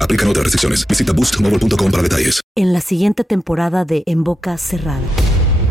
Aplican otras restricciones. Visita boostmobile.com para detalles. En la siguiente temporada de En Boca Cerrada.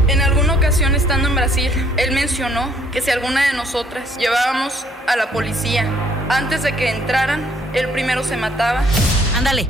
En alguna ocasión estando en Brasil, él mencionó que si alguna de nosotras llevábamos a la policía antes de que entraran, él primero se mataba. Ándale,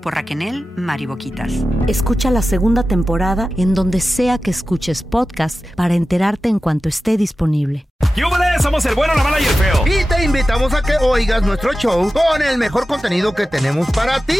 por Raquel Mariboquitas. Escucha la segunda temporada en donde sea que escuches podcast para enterarte en cuanto esté disponible. ¡Yúbales! Somos el bueno, la mala y el feo. Y te invitamos a que oigas nuestro show con el mejor contenido que tenemos para ti.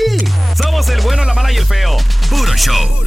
Somos el bueno, la mala y el feo. Puro show.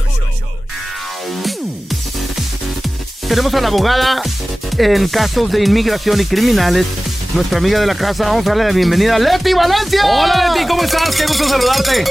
Tenemos a la abogada en casos de inmigración y criminales, nuestra amiga de la casa. Vamos a darle la bienvenida a Leti Valencia. Hola, Leti, ¿cómo estás? Qué gusto saludarte.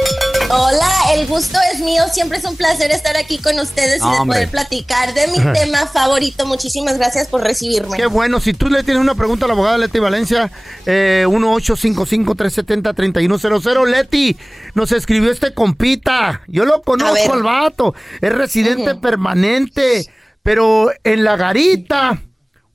Hola, el gusto es mío. Siempre es un placer estar aquí con ustedes y de poder platicar de mi tema favorito. Muchísimas gracias por recibirme. Qué bueno, si tú le tienes una pregunta a la abogada Leti Valencia, eh, 1-855-370-3100. Leti, nos escribió este compita. Yo lo conozco al vato. Es residente permanente, pero en la garita,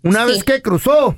una Sí. vez que cruzó,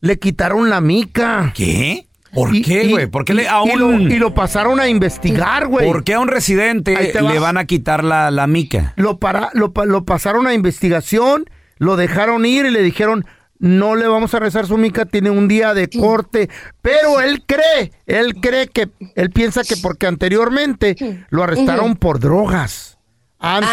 le quitaron la mica. ¿Qué? ¿Por Y- qué, güey? ¿Por qué le, a y lo, un, y lo pasaron a investigar, güey. ¿Por qué a un residente le van a quitar la, la mica? Lo, para, lo, lo pasaron a investigación, lo dejaron ir y le dijeron, no le vamos a rezar su mica, tiene un día de corte. Pero él cree, él cree que, él piensa que porque anteriormente lo arrestaron por drogas. Antes.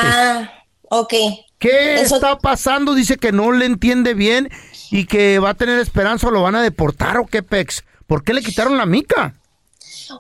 Ah, ok. ¿Qué eso- está pasando? Dice que no le entiende bien y que va a tener esperanza o lo van a deportar o qué pex. ¿Por qué le quitaron la mica?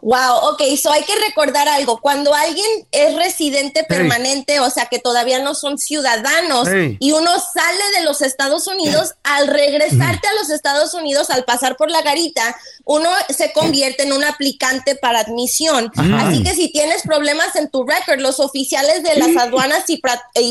Wow, ok, so hay que recordar algo. Cuando alguien es residente permanente, o sea que todavía no son ciudadanos, y uno sale de los Estados Unidos, al regresarte a los Estados Unidos, al pasar por la garita, uno se convierte en un aplicante para admisión. Ajá. Así que si tienes problemas en tu record, los oficiales de las aduanas y,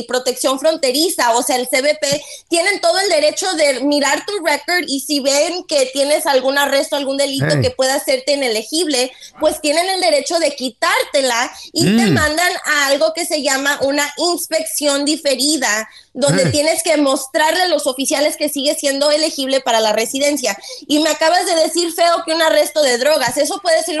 protección fronteriza, o sea, el CBP, tienen todo el derecho de mirar tu record y si ven que tienes algún arresto, algún delito que pueda hacerte inelegible, pues tienen el derecho de quitártela y te Mm. mandan a algo que se llama una inspección diferida, donde Eh. tienes que mostrarle a los oficiales que sigue siendo elegible para la residencia. Y me acabas de decir, feo, que un arresto de drogas, eso puede ser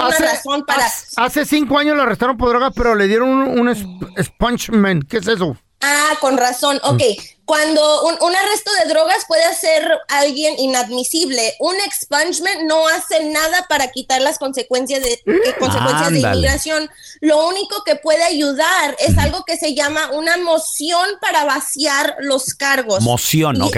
una razón para... hace- hace cinco años lo arrestaron por drogas, pero le dieron un, un es- expungement. ¿Qué es eso? Ah, con razón. Ok, cuando un, un arresto de drogas puede hacer a alguien inadmisible, un expungement no hace nada para quitar las consecuencias de, eh, consecuencias de inmigración. Lo único que puede ayudar es algo que se llama una moción para vaciar los cargos. Moción, Y- ok.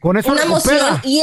Con eso una moción y,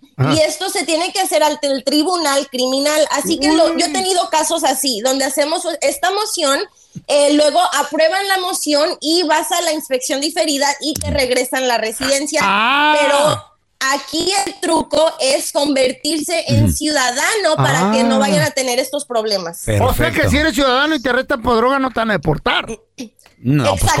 Ah. y esto se tiene que hacer ante el tribunal criminal. Así que lo- yo he tenido casos así, donde hacemos esta moción, eh, luego aprueban la moción y vas a la inspección diferida y te regresan la residencia. Ah. Pero Aquí el truco es convertirse en ciudadano para que Ah. no vayan a tener estos problemas. O sea que si eres ciudadano y te arrestan por droga, no te van a deportar. No, pues Exacto,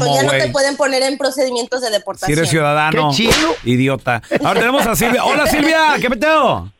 cómo, ya no te pueden poner en procedimientos de Si deportación. eres ciudadano, Qué chido. idiota. Ahora tenemos a Silvia. Hola Silvia, ¿qué peteo?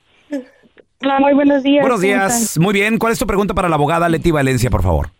Hola, muy buenos días. Buenos ¿cómo días. Muy bien. ¿Cuál es tu pregunta para la abogada Leti Valencia, por favor?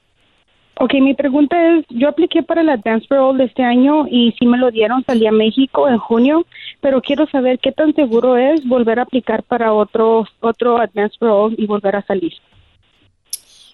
Ok, mi pregunta es, yo apliqué para la Dance Parole de este año y sí me lo dieron, salí a México en junio, pero quiero saber qué tan seguro es volver a aplicar para otro, otro Advance Parole y volver a salir.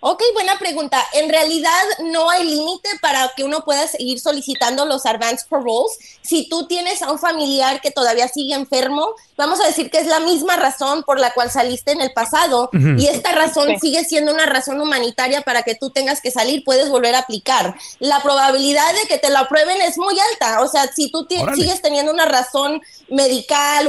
Ok, buena pregunta. En realidad no hay límite para que uno pueda seguir solicitando los advance paroles. Si tú tienes a un familiar que todavía sigue enfermo, vamos a decir que es la misma razón por la cual saliste en el pasado y esta razón Sí. sigue siendo una razón humanitaria para que tú tengas que salir, puedes volver a aplicar. La probabilidad de que te lo aprueben es muy alta. O sea, si tú Órale. sigues teniendo una razón medical,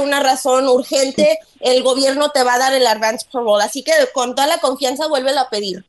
una razón urgente, el gobierno te va a dar el advance parole. Así que con toda la confianza vuélvelo a pedir.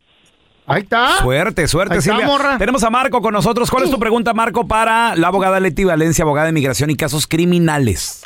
Ahí está. Suerte, suerte, Ahí está, Silvia. morra. Tenemos a Marco con nosotros. ¿Cuál es tu pregunta, Marco, para la abogada Leti Valencia, abogada de inmigración y casos criminales?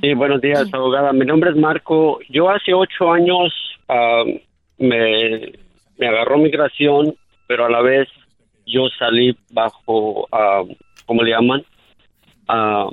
Sí, buenos días, abogada. Mi nombre es Marco. Yo hace ocho años ah, me, me agarró migración, pero a la vez yo salí bajo, ah, ¿cómo le llaman? Ah,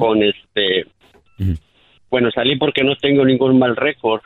con este... Bueno, salí porque no tengo ningún mal récord.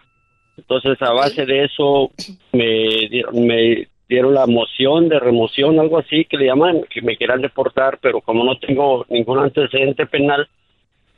Entonces, a base de eso, me dieron, me dieron la moción de remoción, algo así que le llaman, que me quieran deportar, pero como no tengo ningún antecedente penal,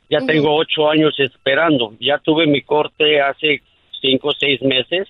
ya tengo ocho años esperando. Ya tuve mi corte hace cinco o seis meses,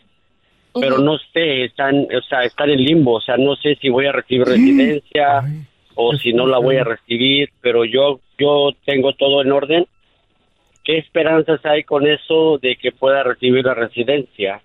pero no sé, están, o sea, están en limbo. O sea, no sé si voy a recibir residencia o si no la voy a recibir, pero yo, yo tengo todo en orden. ¿Qué esperanzas hay con eso de que pueda recibir la residencia?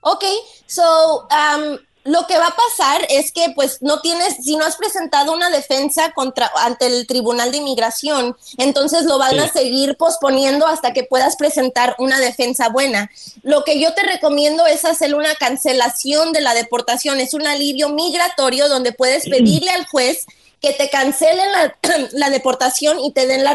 Ok, so um, lo que va a pasar es que pues no tienes, si no has presentado una defensa contra ante el Tribunal de Inmigración, entonces lo van a seguir posponiendo hasta que puedas presentar una defensa buena. Lo que yo te recomiendo es hacer una cancelación de la deportación, es un alivio migratorio donde puedes pedirle al juez que te cancelen la, la deportación y te den la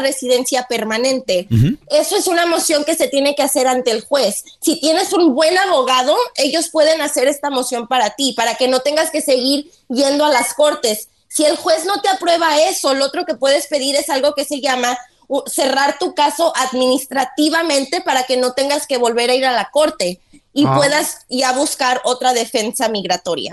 residencia permanente. Eso es una moción que se tiene que hacer ante el juez. Si tienes un buen abogado, ellos pueden hacer esta moción para ti, para que no tengas que seguir yendo a las cortes. Si el juez no te aprueba eso, lo otro que puedes pedir es algo que se llama cerrar tu caso administrativamente para que no tengas que volver a ir a la corte y Ah. puedas ya buscar otra defensa migratoria.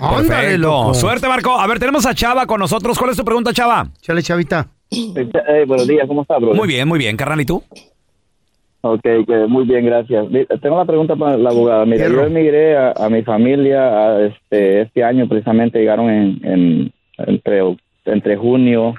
Perfecto. Suerte, Marco. A ver, tenemos a Chava con nosotros. ¿Cuál es tu pregunta, Chava? Chale, Chavita. Eh, buenos días, ¿cómo está, bro? Muy bien, muy bien. Carnal, ¿y tú? Ok, que muy bien, gracias. Tengo una pregunta para la abogada. Mira, yo emigré a, a mi familia a este, este año, precisamente llegaron en, en- entre, entre junio,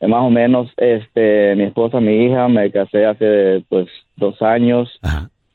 eh, más o menos, este, mi esposa, mi hija, me casé hace pues dos años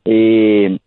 y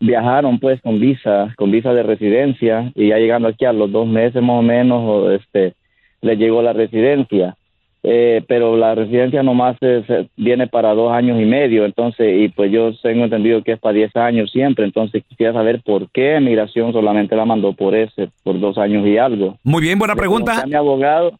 viajaron pues con visa, con visa de residencia y ya llegando aquí a los dos meses más o menos, este, le llegó la residencia. Eh, pero la residencia nomás es, eh, viene para dos años y medio, entonces, y pues yo tengo entendido que es para diez años siempre, entonces quisiera saber por qué migración solamente la mandó por ese, por dos años y algo. Muy bien, buena pregunta. mi abogado,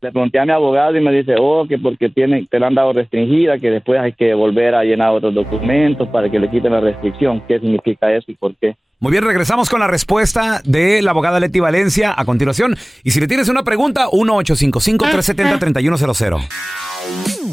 le pregunté a mi abogado y me dice, oh, que porque tiene, te la han dado restringida, que después hay que volver a llenar otros documentos para que le quiten la restricción. ¿Qué significa eso y por qué? Muy bien, regresamos con la respuesta de la abogada Leti Valencia a continuación. Y si le tienes una pregunta, 1-855-370-3100.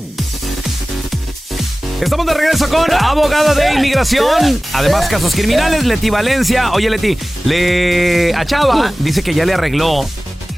Estamos de regreso con abogada de inmigración. Además, casos criminales, Leti Valencia. Oye, Leti, le a Chava dice que ya le arregló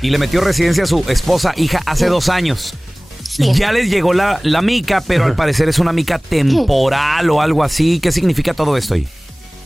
y le metió residencia a su esposa, hija, hace dos años. Ya les llegó la, la mica, pero al parecer es una mica temporal o algo así. ¿Qué significa todo esto ahí?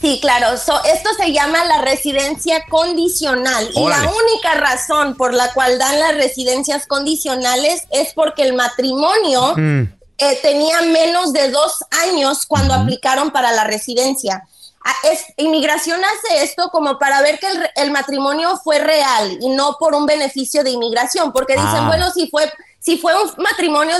Sí, claro. So, esto se llama la residencia condicional. Y la única razón por la cual dan las residencias condicionales es porque el matrimonio eh, tenía menos de dos años cuando aplicaron para la residencia. Ah, es- inmigración hace esto como para ver que el, re- el matrimonio fue real y no por un beneficio de inmigración, porque dicen, Ah. bueno, si fue, si fue un matrimonio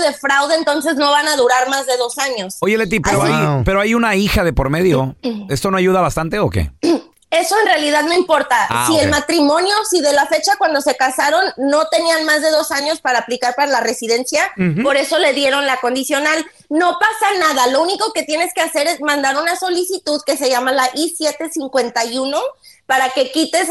de fraude, entonces no van a durar más de dos años. Oye, Leti, pero, Así- hay, pero hay una hija de por medio. ¿Esto no ayuda bastante o qué? Eso en realidad no importa. Ah, si el matrimonio, si de la fecha cuando se casaron no tenían más de dos años para aplicar para la residencia, por eso le dieron la condicional. no pasa nada. Lo único que tienes que hacer es mandar una solicitud que se llama la I-751 para que quites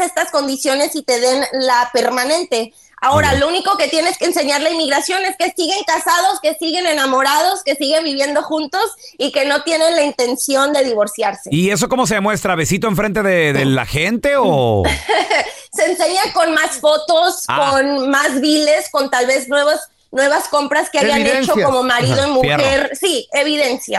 estas condiciones y te den la permanente. Ahora, lo único que tienes que enseñarle a inmigración es que siguen casados, que siguen enamorados, que siguen viviendo juntos y que no tienen la intención de divorciarse. ¿Y eso cómo se demuestra? ¿Besito enfrente de, de la gente o...? Se enseña con más fotos, Ah. con más biles, con tal vez nuevas nuevas compras que hayan Evidencias. hecho como marido y mujer. fierro. Sí, evidencia.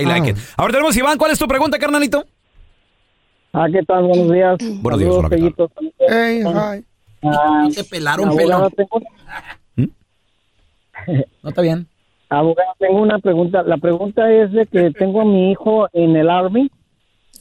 I like it. Ahora tenemos Iván. ¿Cuál es tu pregunta, carnalito? Ah, ¿qué tal? Buenos días. Buenos días, hola, ¿qué tal? Pellitos. Hey, hi. Ah, Se pelaron, abogado, pelón. tengo- No está bien. Abogado, tengo una pregunta. La pregunta es de que tengo a mi hijo en el Army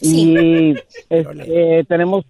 y este, tenemos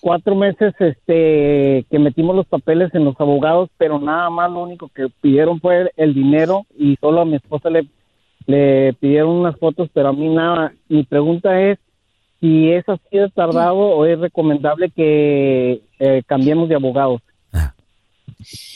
cuatro meses este, que metimos los papeles en los abogados, pero nada más lo único que pidieron fue el dinero y solo a mi esposa le, le pidieron unas fotos, pero a mí nada. Mi pregunta es si es así de tardado o es recomendable que eh, cambiemos de abogados.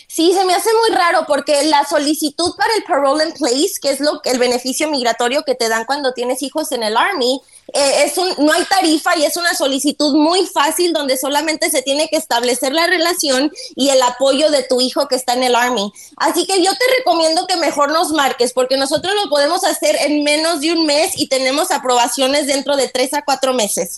Sí, se me hace muy raro porque la solicitud para el parole in place, que es lo el beneficio migratorio que te dan cuando tienes hijos en el army, eh, es un no hay tarifa y es una solicitud muy fácil donde solamente se tiene que establecer la relación y el apoyo de tu hijo que está en el army. Así que yo te recomiendo que mejor nos marques porque nosotros lo podemos hacer en menos de un mes y tenemos aprobaciones dentro de tres a cuatro meses.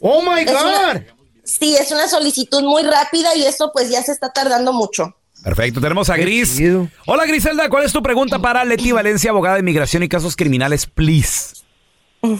Oh my una- God. sí, es una solicitud muy rápida y eso pues ya se está tardando mucho. Perfecto, tenemos a Gris. Hola Griselda, ¿cuál es tu pregunta para Leti Valencia, abogada de inmigración y casos criminales, please?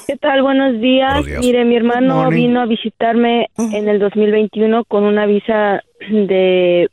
¿Qué tal? Buenos días. Buenos días. Mire, mi hermano vino a visitarme en el 2021 con una visa de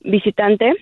visitante.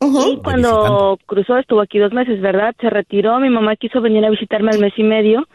Y cuando cruzó, estuvo aquí dos meses, ¿verdad? Se retiró, mi mamá quiso venir a visitarme al mes y medio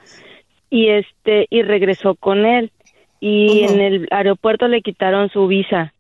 y este y regresó con él. Y en el aeropuerto le quitaron su visa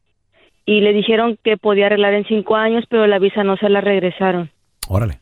y le dijeron que podía arreglar en cinco años, pero la visa no se la regresaron. Órale.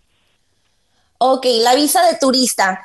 Ok, la visa de turista.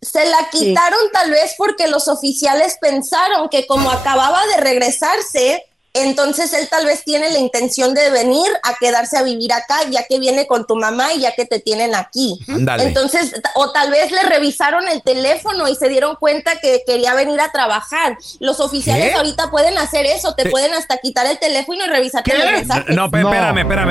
Se la quitaron tal vez porque los oficiales pensaron que como acababa de regresarse, entonces él tal vez tiene la intención de venir a quedarse a vivir acá, ya que viene con tu mamá y ya que te tienen aquí. Ándale. Entonces, o tal vez le revisaron el teléfono y se dieron cuenta que quería venir a trabajar. Los oficiales ¿Qué? ahorita pueden hacer eso, te Te- pueden hasta quitar el teléfono y revisarte los mensajes. No, espérame, espérame,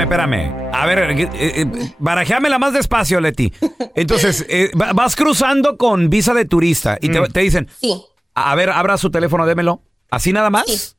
espérame. A ver, eh, eh, barajéamela más despacio, Leti. Entonces, eh, va- vas cruzando con visa de turista y te, te dicen, Sí. a ver, abra su teléfono, démelo. ¿Así nada más?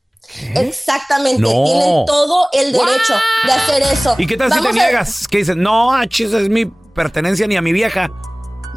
Exactamente, No. tienen todo el derecho de hacer eso. ¿Y qué tal si te a- niegas? ¿Qué dices? No, achis, es mi pertenencia ni a mi vieja.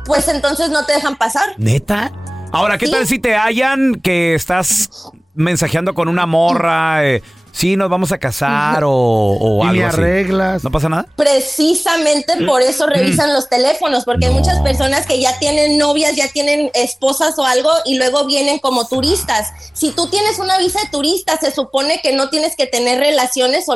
Pues entonces no te dejan pasar. ¿Neta? Ahora, ¿qué Sí. tal si te hallan que estás mensajeando con una morra? eh, sí, nos vamos a casar o, o Y algo me así. arreglas. ¿No pasa nada? Precisamente por eso revisan los teléfonos, porque hay muchas personas que ya tienen novias, ya tienen esposas o algo y luego vienen como turistas. Si tú tienes una visa de turista, se supone que no tienes que tener relaciones o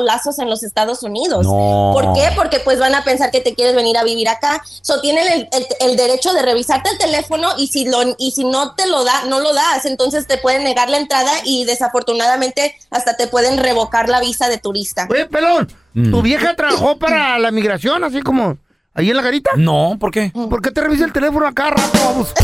lazos en los Estados Unidos. No. ¿Por qué? Porque pues van a pensar que te quieres venir a vivir acá. So tienen el, el- el derecho de revisarte el teléfono y si lo y si no te lo da, no lo das, entonces te pueden negar la entrada y desafortunadamente hasta te pueden revocar la visa de turista. Oye, pelón, Mm. ¿tu vieja trabajó para la migración así como ahí en la garita? No, ¿por qué? ¿Por qué te revisa el teléfono acá rato, vamos?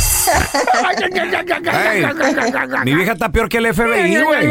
Ey, mi vieja está peor que el FBI, güey.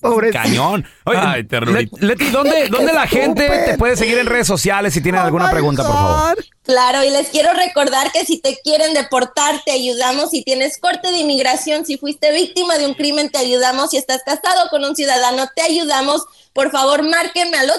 Pobre. Cañón. Oye, Ay, terrorista. Le- Leti, ¿dónde, ¿dónde la gente te puede seguir en redes sociales si tienen alguna pregunta, por favor? Claro, y les quiero recordar que si te quieren deportar, te ayudamos. Si tienes corte de inmigración, si fuiste víctima de un crimen, te ayudamos. Si estás casado con un ciudadano, te ayudamos. Por favor, márquenme al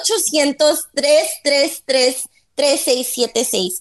800-333-3676.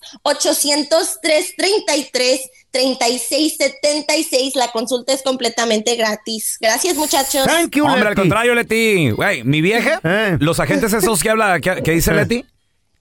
800-333-3676. La consulta es completamente gratis. Gracias, muchachos. Hombre, al contrario, Leti. Güey, mi vieja, Eh. los agentes esos que habla, que, que dice Leti,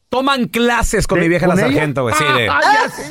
toman clases con mi vieja la sargento, güey. Sí, de Ah, sí.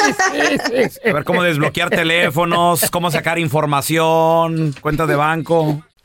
a ver cómo desbloquear teléfonos, cómo sacar información, cuentas de banco.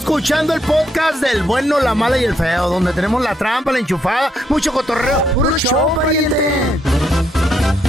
Escuchando el podcast del bueno, la mala y el feo, donde tenemos la trampa, la enchufada, mucho cotorreo. ¡Puro show, pariente!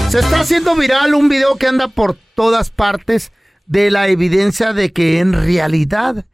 Se está haciendo viral un video que anda por todas partes de la evidencia de que en realidad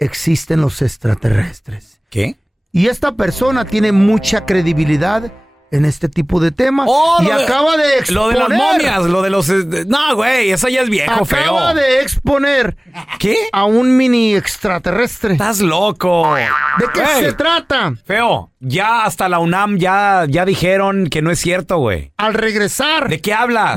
existen los extraterrestres. ¿Qué? Y esta persona tiene mucha credibilidad en este tipo de temas. Oh, y lo de- acaba de exponer. Lo de las momias, lo de los... eh, No, güey, eso ya es viejo, feo. Acaba de exponer ¿Qué? a un mini extraterrestre. Estás loco. ¿De qué se trata? Feo, ya hasta la UNAM ya, ya dijeron que no es cierto, güey. Al regresar, ¿De qué hablas?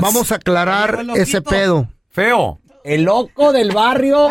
vamos a aclarar ese pedo. Feo. El loco del barrio.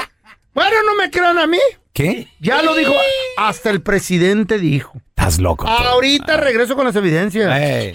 Bueno, no me crean a mí. ¿Qué? Ya lo dijo, hasta el presidente dijo. Estás loco. tú. Ahorita regreso con las evidencias. Ey.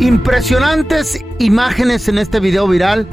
Impresionantes imágenes en este video viral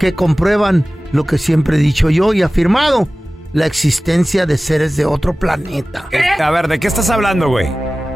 que comprueban lo que siempre he dicho yo y afirmado, la existencia de seres de otro planeta. Eh, A ver, ¿de qué estás hablando, güey?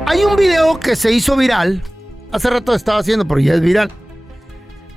Hay un video que se hizo viral, hace rato estaba haciendo, pero ya es viral,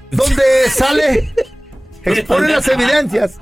donde sale, expone las evidencias.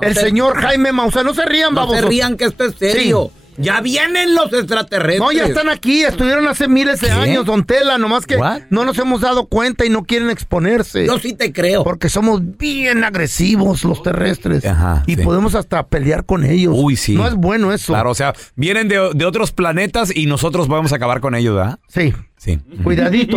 el se- señor Jaime Maussan, no se rían, No vamos. se rían que esto es serio. Ya vienen los extraterrestres. No, ya están aquí, estuvieron hace miles de ¿Qué? años, Don Tela, nomás que What? no nos hemos dado cuenta y no quieren exponerse. Yo sí te creo. Porque somos bien agresivos los terrestres. Ajá, y sí. podemos hasta pelear con ellos. Uy, sí. No es bueno eso. Claro, o sea, vienen de, de otros planetas y nosotros vamos a acabar con ellos, ¿verdad? Sí, Sí. cuidadito.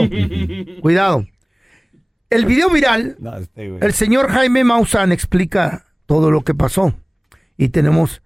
Cuidado. El video viral, No, este, el señor Jaime Maussan explica todo lo que pasó. Y tenemos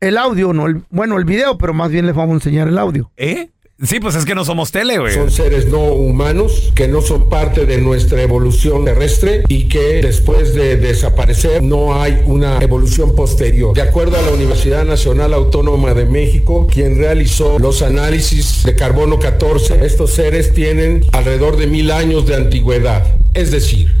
el audio, no el, bueno, el video, pero más bien les vamos a enseñar el audio. ¿Eh? Sí, pues es que no somos tele, güey. Son seres no humanos que no son parte de nuestra evolución terrestre y que después de desaparecer no hay una evolución posterior. De acuerdo a la Universidad Nacional Autónoma de México, quien realizó los análisis de carbono 14, estos seres tienen alrededor de mil años de antigüedad. Es decir,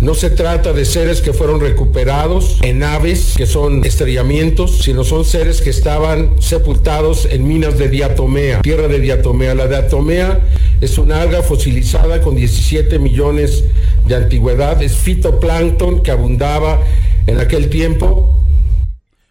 no se trata de seres que fueron recuperados en naves que son estrellamientos, sino son seres que estaban sepultados en minas de diatomea, tierra de diatomea. La diatomea es una alga fosilizada con 17 millones de antigüedad, es fitoplancton que abundaba en aquel tiempo.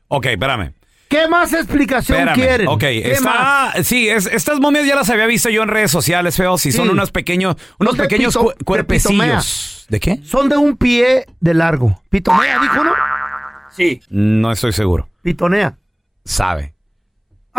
Ok, espérame. ¿Qué más explicación Espérame. quieren? Ok, ¿Qué está, más? sí, es- estas momias ya las había visto yo en redes sociales, feo. Si son unos pequeños, unos Son pequeños pito- cu- de cuerpecillos. ¿De qué? Son de un pie de largo. Pitonea, dijo, ¿no? Sí. No estoy seguro. Pitonea. Sabe.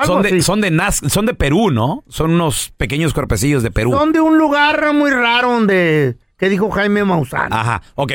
Son de, son de Naz- son de Perú, ¿no? Son unos pequeños cuerpecillos de Perú. Son de un lugar muy raro donde... ¿Qué dijo Jaime Maussan? Ajá, ok.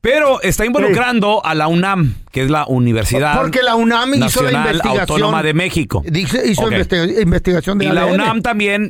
Pero está involucrando a la UNAM, que es la Universidad Porque la UNAM hizo la investigación. Autónoma de México. Dice- hizo Ok. investi- investigación de Y la. UNAM también,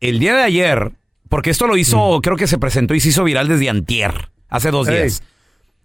el día de ayer, porque esto lo hizo, creo que se presentó y se hizo viral desde antier, hace dos Mm. Ey. días.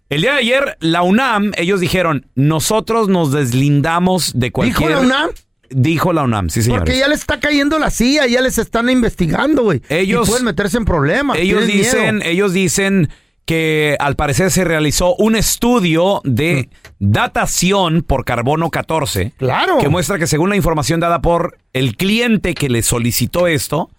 El día de ayer, la UNAM, ellos dijeron, nosotros nos deslindamos de cualquier... ¿Dijo la UNAM? Dijo la UNAM, sí, señores. Porque ya les está cayendo la CIA, ya les están investigando, güey. Ellos- Y pueden meterse en problemas. Ellos dicen, miedo. ellos dicen que al parecer se realizó un estudio de datación por carbono 14. Claro. Que muestra que según la información dada por el cliente que le solicitó esto,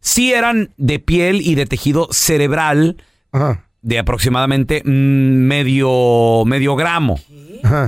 sí eran de piel y de tejido cerebral de aproximadamente mm, medio, medio gramo.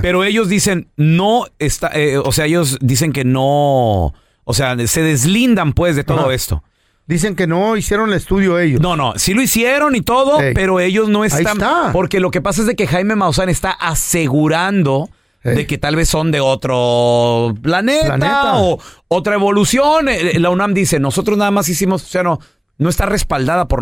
Pero ellos dicen, no está, eh, o sea, ellos dicen que no, o sea, se deslindan pues de todo Ajá. esto. Dicen que no hicieron el estudio ellos. No, no, sí lo hicieron y todo, Ey. pero ellos no Ahí están. está. Porque lo que pasa es de que Jaime Maussan está asegurando de que tal vez son de otro planeta, Planeta. o otra evolución. Eh, La UNAM dice, nosotros nada más hicimos, o sea, no, no está respaldada por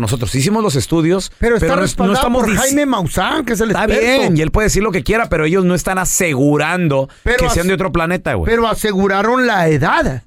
nosotros. Hicimos los estudios, Pero está no- respaldado estamos por Jaime Maussan, que es el Está experto. bien, y él puede decir lo que quiera, pero ellos no están asegurando Pero que sean de otro planeta, güey. Pero aseguraron la edad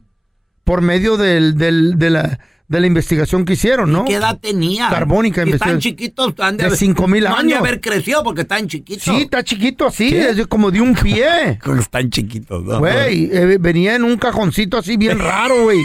por medio del, del- de, la, de la investigación que hicieron, ¿no? ¿Qué edad tenía? Carbónica Si están investigación. chiquitos, están de, De haber- 5,000 no han de años. haber crecido porque están chiquitos. Sí, está chiquito así, es como de un pie. Están chiquitos, ¿no? Güey, eh, venía en un cajoncito así bien raro, güey.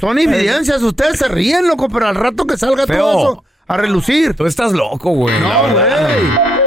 Son evidencias, ustedes se ríen, loco, pero al rato que salga Feo. todo eso a relucir. Tú estás loco, güey. No, güey.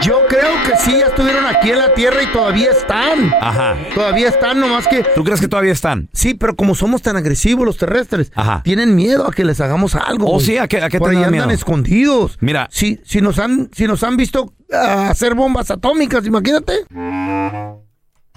Yo creo que sí, ya estuvieron aquí en la Tierra y todavía están. Ajá. Todavía están, nomás que... ¿Tú crees que todavía están? Sí, pero como somos tan agresivos los terrestres, Ajá. tienen miedo a que les hagamos algo. Oh, güey. sí, ¿a qué- a qué Por ahí andan miedo? escondidos. Mira. Si, si, nos han, si nos han visto ah, hacer bombas atómicas, imagínate.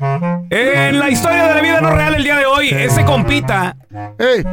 En la historia de la vida no real el día de hoy, ese compita,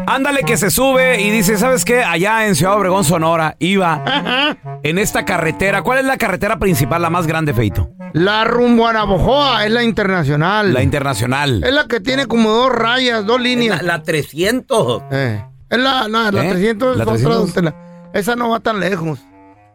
ándale que se sube y dice, ¿sabes qué? Allá en Ciudad Obregón, Sonora, iba en esta carretera. ¿Cuál es la carretera principal, la más grande, Feito? La rumbo a Navojoa es la internacional. La internacional. es la que tiene como dos rayas, dos líneas. La, la 300. Eh, Es la, la, la ¿Eh? 300 ¿La es otra, 300? don Tela. Esa no va tan lejos.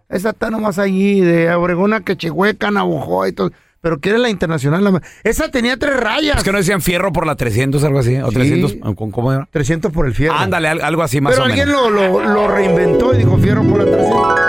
Esa está nomás allí, de Obregón a Quechehueca, Navojoa y todo. Pero quiere la internacional. la Esa tenía tres rayas. Es que no decían fierro por la 300, algo así. O Sí. 300, ¿cómo- ¿cómo era? 300 por el fierro. Ándale, al- algo así más Pero o alguien menos. lo, lo, lo reinventó y dijo fierro por la 300.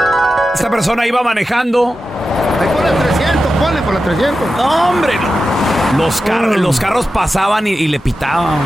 Esta persona iba manejando. Ahí por la 300, ponle por la 300. No, hombre. Los, car- Mm. los carros pasaban y, y le pitaban.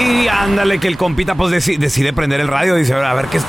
Y ándale que el compita pues deci- decide prender el radio. Dice, a ver qué, es-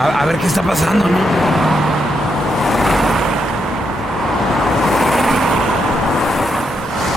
a, a ver qué está pasando, ¿no?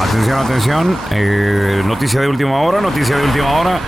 Atención, atención. Eh, noticia de última hora, noticia de última hora.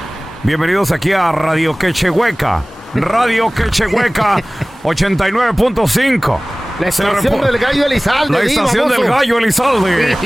Bienvenidos aquí a Radio Quechehueca. Radio Quechehueca 89.5. la estación del gallo Elizalde. La di, estación del baboso. gallo Elizalde.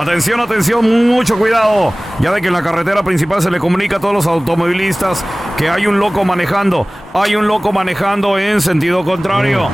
Atención, atención, mucho cuidado. Ya de que en la carretera principal se le comunica a todos los automovilistas que hay un loco manejando. Hay un loco manejando en sentido contrario.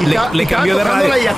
Y Le, cambió de radio. la.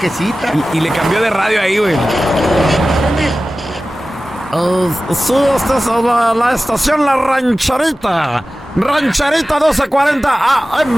Y, y le cambió de radio ahí, güey. sí, esta es la, la estación La Rancherita. Rancherita 1240 AM.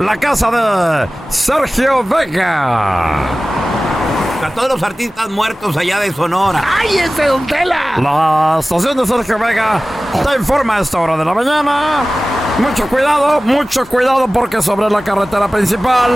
La casa de Sergio Vega. A todos los artistas muertos allá de Sonora. ¡Ay, ese Don Tela! La estación de Sergio Vega te informa a esta hora de la mañana. Mucho cuidado, mucho cuidado porque sobre la carretera principal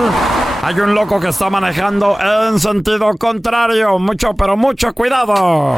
hay un loco que está manejando en sentido contrario. Mucho, pero mucho cuidado.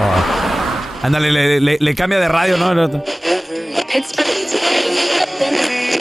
Ándale, le, le- le cambia de radio, ¿no?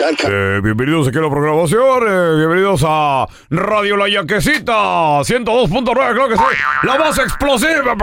Eh, bienvenidos aquí a la programación, eh, bienvenidos a Radio La Yaquecita 102.9, creo que sí, la más explosiva,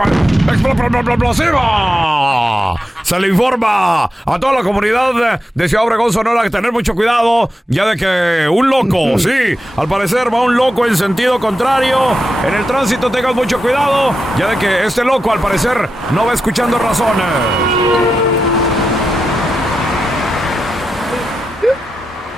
explosiva. Se le informa a toda la comunidad de, de Ciudad Obregón, Sonora, que tener mucho cuidado, ya de que un loco, sí, al parecer va un loco en sentido contrario, en el tránsito tengan mucho cuidado, ya de que este loco al parecer no va escuchando razones.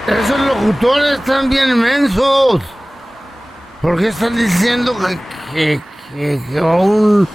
Esos locutores están bien mensos. ¿Por qué están diciendo que, que, que- que va un,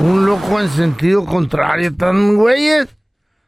un loco en sentido contrario? ¿Están güeyes?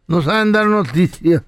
No saben dar noticias.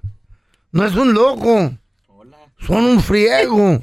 No es un loco. Son un friego.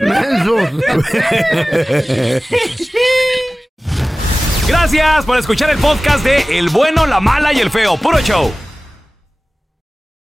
Mensos. Gracias por escuchar el podcast de El bueno, la mala y el feo. Puro show.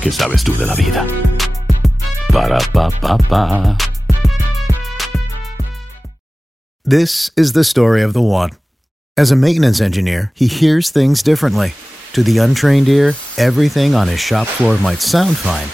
¿qué sabes tú de la vida? Para, pa, pa, pa. This is the story of the one. As a maintenance engineer, he hears things differently. To the untrained ear, everything on his shop floor might sound fine,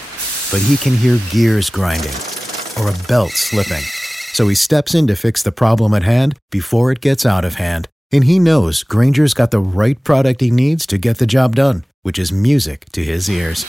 but he can hear gears grinding or a belt slipping. So he steps in to fix the problem at hand before it gets out of hand. And he knows Granger's got the right product he needs to get the job done, which is music to his ears.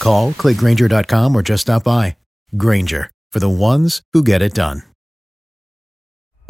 Call, clickgranger.com, or just stop by. Granger, for the ones who get it done.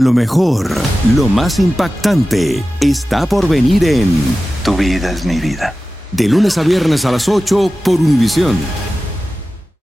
Lo mejor, lo más impactante, está por venir en Tu vida es mi vida. De lunes a viernes a las 8 por Univisión.